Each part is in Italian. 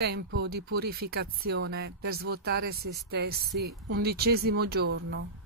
Tempo di purificazione per svuotare se stessi, undicesimo giorno.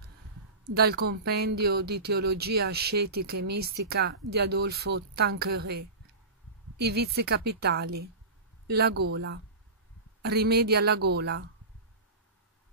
Dal compendio di teologia ascetica e mistica di Adolfo Tanqueray. I vizi capitali. La gola. Rimedi alla gola.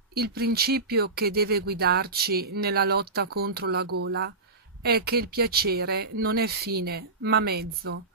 Il principio che deve guidarci nella lotta contro la gola è che il piacere non è fine, ma mezzo,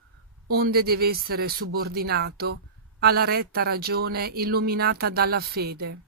onde deve essere subordinato alla retta ragione illuminata dalla fede.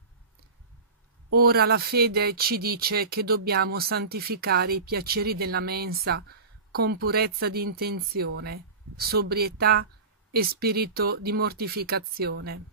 Ora la fede ci dice che dobbiamo santificare i piaceri della mensa con purezza di intenzione, sobrietà e spirito di mortificazione.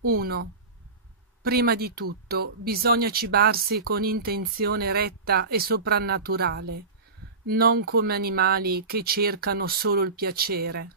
1. Prima di tutto bisogna cibarsi con intenzione retta e soprannaturale, non come animali che cercano solo il piacere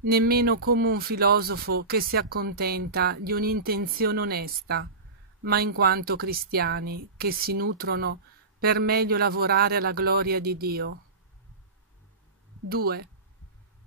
nemmeno come un filosofo che si accontenta di un'intenzione onesta, ma in quanto cristiani che si nutrono per meglio lavorare alla gloria di Dio. 2.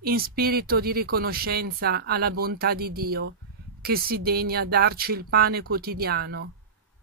In spirito di riconoscenza alla bontà di Dio, che si degna darci il pane quotidiano.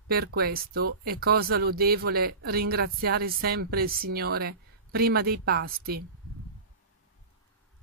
Per questo è cosa lodevole ringraziare sempre il Signore prima dei pasti.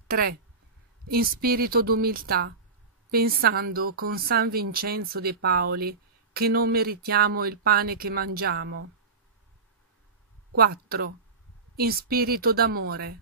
3 in spirito d'umiltà, pensando con San Vincenzo de Paoli che non meritiamo il pane che mangiamo. 4. In spirito d'amore,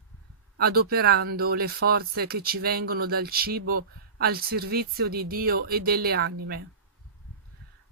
adoperando le forze che ci vengono dal cibo al servizio di Dio e delle anime.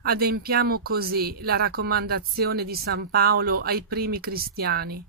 Adempiamo così la raccomandazione di San Paolo ai primi cristiani,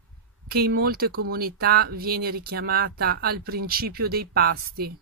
che in molte comunità viene richiamata al principio dei pasti.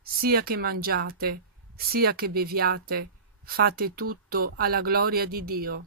Sia che mangiate, sia che beviate, fate tutto alla gloria di Dio.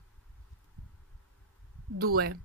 2.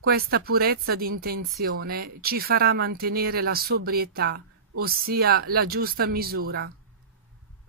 Questa purezza di intenzione ci farà mantenere la sobrietà, ossia la giusta misura.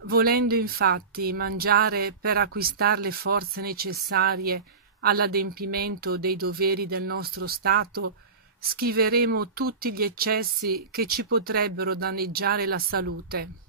Volendo infatti mangiare per acquistar le forze necessarie all'adempimento dei doveri del nostro Stato, schiveremo tutti gli eccessi che ci potrebbero danneggiare la salute.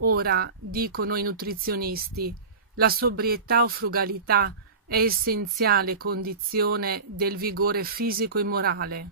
Ora, dicono i nutrizionisti, la sobrietà o frugalità è essenziale condizione del vigore fisico e morale.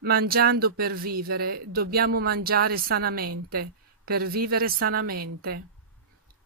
Mangiando per vivere, dobbiamo mangiare sanamente, per vivere sanamente.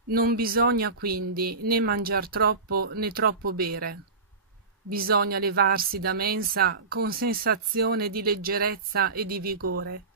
Non bisogna quindi né mangiar troppo né troppo bere. Bisogna levarsi da mensa con sensazione di leggerezza e di vigore,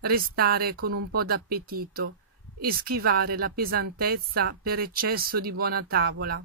restare con un po' d'appetito e schivare la pesantezza per eccesso di buona tavola.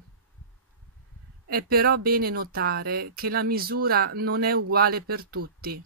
È però bene notare che la misura non è uguale per tutti.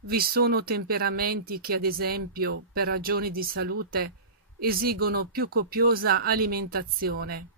Vi sono temperamenti che, ad esempio, per ragioni di salute, esigono più copiosa alimentazione.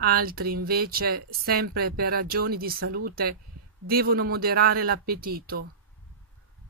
Altri invece, sempre per ragioni di salute, devono moderare l'appetito.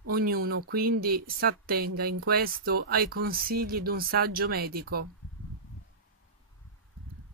Ognuno quindi s'attenga in questo ai consigli d'un saggio medico.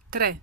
3.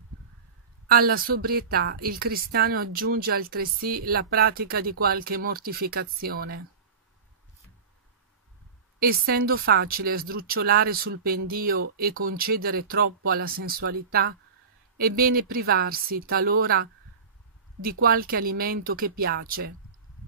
Alla sobrietà il cristiano aggiunge altresì la pratica di qualche mortificazione. Essendo facile sdrucciolare sul pendio e concedere troppo alla sensualità, è bene privarsi talora di qualche alimento che piace,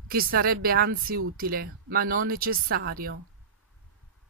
che sarebbe anzi utile, ma non necessario.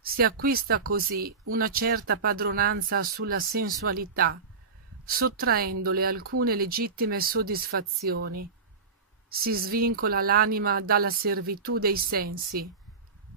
Si acquista così una certa padronanza sulla sensualità, sottraendole alcune legittime soddisfazioni. Si svincola l'anima dalla servitù dei sensi,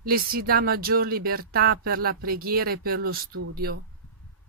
le si dà maggior libertà per la preghiera e per lo studio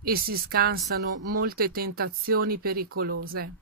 e si scansano molte tentazioni pericolose.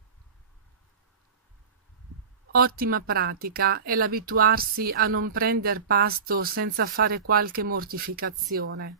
Ottima pratica è l'abituarsi a non prender pasto senza fare qualche mortificazione.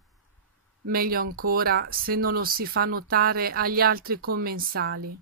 Meglio ancora se non lo si fa notare agli altri commensali.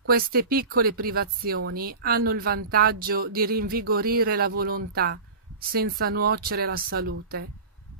Queste piccole privazioni hanno il vantaggio di rinvigorire la volontà senza nuocere alla salute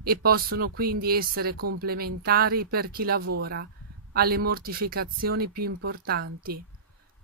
e possono quindi essere complementari per chi lavora alle mortificazioni più importanti,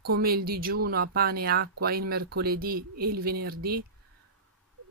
come il digiuno a pane e acqua il mercoledì e il venerdì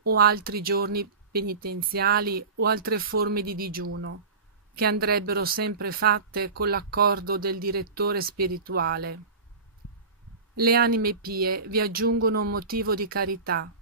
o altri giorni penitenziali o altre forme di digiuno, che andrebbero sempre fatte con l'accordo del direttore spirituale. Le anime pie vi aggiungono un motivo di carità.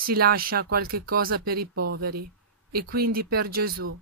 Si lascia qualche cosa per i poveri e quindi per Gesù,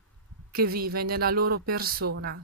che vive nella loro persona.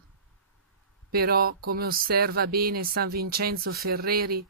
Però, come osserva bene San Vincenzo Ferreri,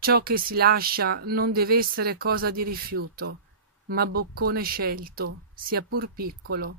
ciò che si lascia non deve essere cosa di rifiuto, ma boccone scelto, sia pur piccolo.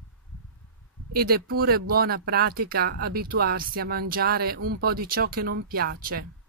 Ed è pure buona pratica abituarsi a mangiare un po' di ciò che non piace.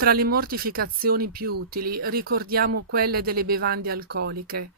Tra le mortificazioni più utili ricordiamo quelle delle bevande alcoliche,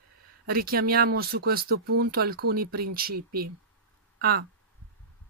Richiamiamo su questo punto alcuni principi. A.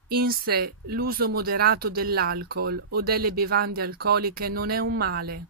In sé l'uso moderato dell'alcol o delle bevande alcoliche non è un male.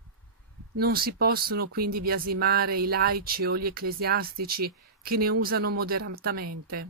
Non si possono quindi biasimare i laici o gli ecclesiastici che ne usano moderatamente.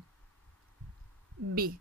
B.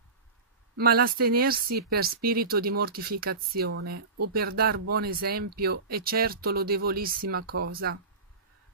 Ma l'astenersi per spirito di mortificazione o per dar buon esempio è certo lodevolissima cosa.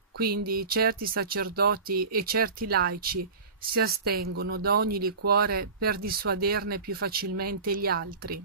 Quindi certi sacerdoti e certi laici si astengono da ogni liquore per dissuaderne più facilmente gli altri.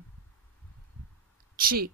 C.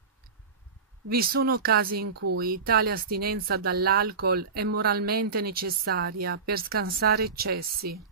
Vi sono casi in cui tale astinenza dall'alcol è moralmente necessaria per scansare eccessi.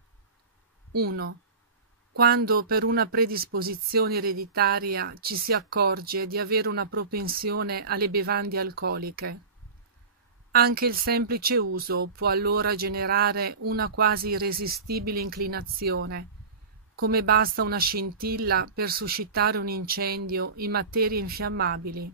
1. Quando per una predisposizione ereditaria ci si accorge di avere una propensione alle bevande alcoliche. Anche il semplice uso può allora generare una quasi irresistibile inclinazione, come basta una scintilla per suscitare un incendio in materie infiammabili.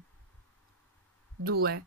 2.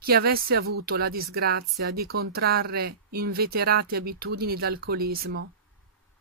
Chi avesse avuto la disgrazia di contrarre inveterate abitudini d'alcolismo,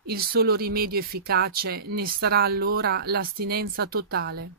il solo rimedio efficace ne sarà allora l'astinenza totale.